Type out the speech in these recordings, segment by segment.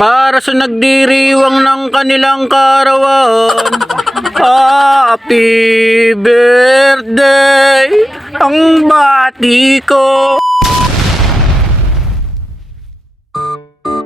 para sa nagdiriwang ng kanilang karawan. Happy birthday ang bati ko.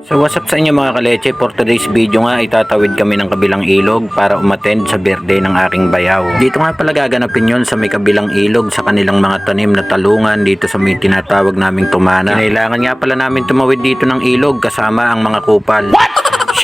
So what's up sa inyo mga kaleche? For today's video nga itatawid kami ng kabilang ilog para umattend sa birthday ng aking bayaw. Dito nga pala gaganapin yon sa may kabilang ilog sa kanilang mga tanim na talungan dito sa may tinatawag naming tumana. Kailangan nga pala namin tumawid dito ng ilog kasama ang mga kupal.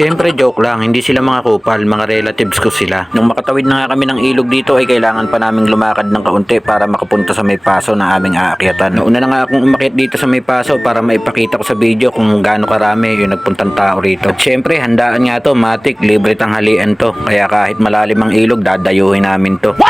Siyempre joke lang, hindi sila mga kupal, mga relatives ko sila. Nung makatawid na nga kami ng ilog dito ay kailangan pa naming lumakad ng kaunti para makapunta sa may paso na aming aakyatan. Nauna na nga akong umakyat dito sa may paso para maipakita ko sa video kung gaano karami yung nagpuntang tao rito. At syempre, handaan nga to, matik, libre tanghalian to. Kaya kahit malalim ang ilog, dadayuhin namin to.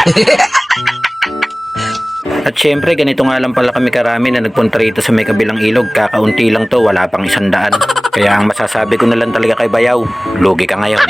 At syempre, ganito nga lang pala kami karami na nagpunta rito sa may kabilang ilog. Kakaunti lang to, wala pang isang daan. Kaya ang masasabi ko na lang talaga kay Bayaw, lugi ka ngayon.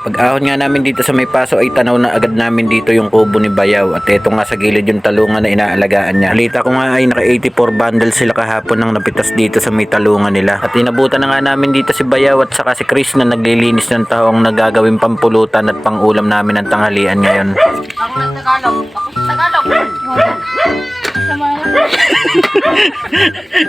Pag ahon nga namin dito sa may paso ay tanaw na agad namin dito yung kubo ni Bayaw at eto nga sa gilid yung talungan na inaalagaan niya. Halita ko nga ay naka 84 bundles sila kahapon nang napitas dito sa may talungan nila. At inabutan na nga namin dito si Bayaw at saka si Chris na naglilinis ng tahong na gagawin pampulutan at pangulam namin ng tanghalian ngayon. Ako ng Tagalog. Ako sa Tagalog.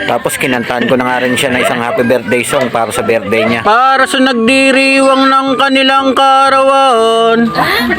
Tapos kinantahan ko na nga rin siya ng isang happy birthday song para sa birthday niya. Para sa nagdiriwang ng kanilang karawan.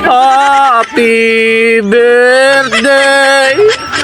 Happy birthday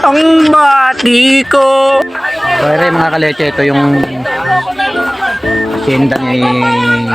ang bati ko. Pare mga kaleche, ito yung asyenda ni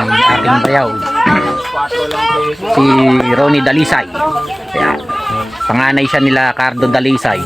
ating bayaw. Si Ronnie Dalisay. Panganay siya nila Cardo Dalisay.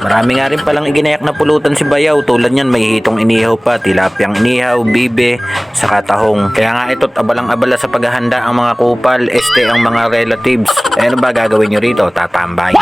Marami nga rin palang iginayak na pulutan si Bayaw. Tulad niyan may hitong inihaw pa, tilapyang inihaw, bibe, saka tahong. Kaya nga ito't abalang-abala sa paghahanda ang mga kupal, este ang mga relatives. Eh, ano ba gagawin nyo rito? Tatambay.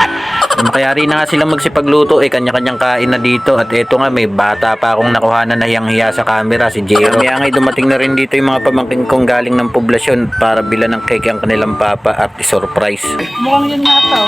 Makayari na nga silang magsipagluto, eh kanya-kanyang kain na dito. At eto nga, may bata pa akong nakuha na nahiyang-hiya sa camera, si Jero. Kaya nga dumating na rin dito yung mga pamangking kong galing ng poblasyon para bilan ng cake ang kanilang papa at i-surprise. Mukhang yun nga to.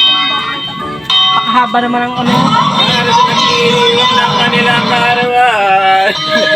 Pakahaba naman ang ano.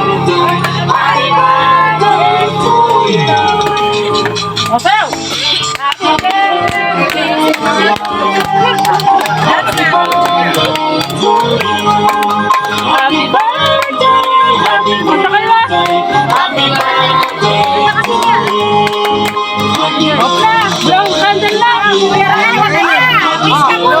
Kiss ka muna!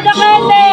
The candle!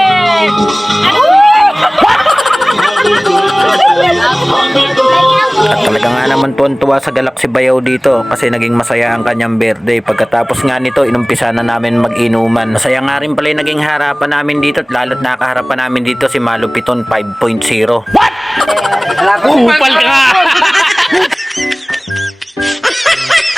At talaga nga naman tuwan-tuwa sa Galaxy Bayaw dito kasi naging masaya ang kanyang birthday. Pagkatapos nga nito, inumpisa na namin mag-inuman. Masaya nga rin pala naging harapan namin dito at lalo't nakaharapan namin dito si Malupiton 5.0. What? Kupal ka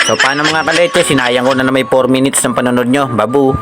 so paano mga kaleche, sinayang ko na na may 4 minutes ng panonood nyo. Babu!